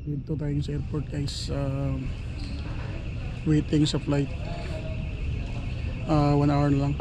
dito tayo sa airport guys. Um, waiting sa flight. Uh, one hour na lang.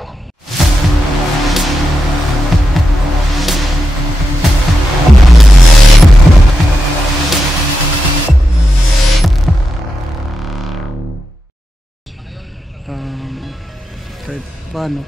Um, kahit paano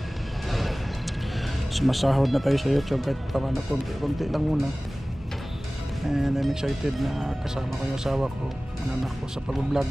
sumasahod na tayo sa YouTube. Kahit paano konti-konti lang muna And I'm excited na kasama ko yung asawa ko, ang ko sa pag-vlog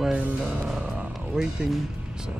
while uh, waiting sa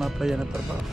maplaya na trabaho.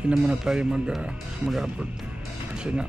Hindi na muna tayo mag, uh, mag-abroad. Kasi nga,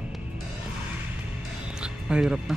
mahirap na.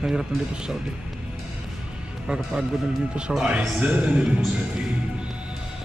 Mahirap na dito sa Saudi. Para pagod na dito sa Saudi.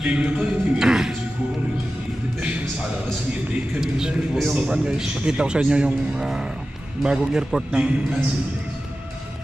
للوقاية من حدث كورونا الجديد احرص على غسل يديك بالماء ito yung pan والصابون guys pakita ko sa inyo yung uh, bagong airport ng Dear passengers,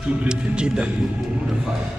to prevent Jeddah. the coronavirus,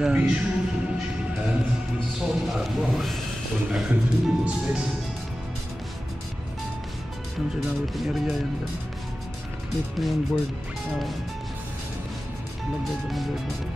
yan be sure to wash your hands with salt and water on a continuous basis. yung sila waiting area yan dyan dito na yung board uh, lagay ko ng board na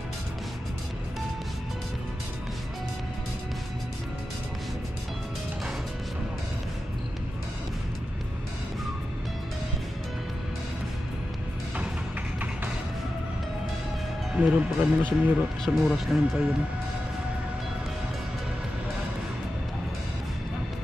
meron pa kami sa miro sa oras na hintayin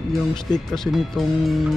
yung stick kasi nitong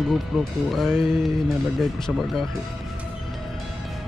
GoPro ko ay nalagay ko sa bagahe.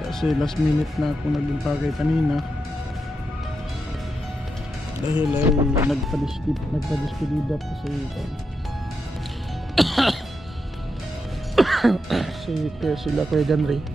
Kasi last minute na ako nag-impake kanina. Dahil ay nagpa-dispid nagpa-dispedida pa si sila Kuya Janry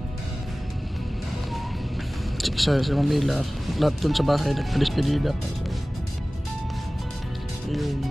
sa sa Manila lahat dun sa bahay nagpa-dispedida pa so, yung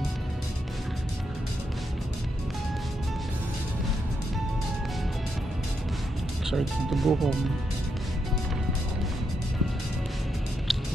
excited to go home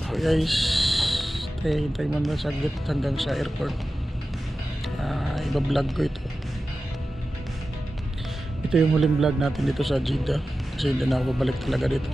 so guys hintay mo na saglit hanggang sa airport. Uh, iba-vlog ko ito. Ito yung huling vlog natin dito sa Jeddah kasi hindi na ako babalik talaga dito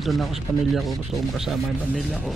doon ako sa pamilya ko. Gusto ko makasama yung pamilya ko.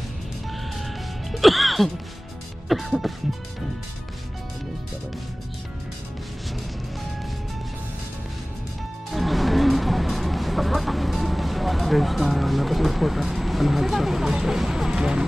Guys, tara na, labas airport ah. Ano nga sa labas yan.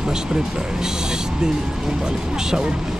Bus trip guys. Daily na kung balik. Sa Saudi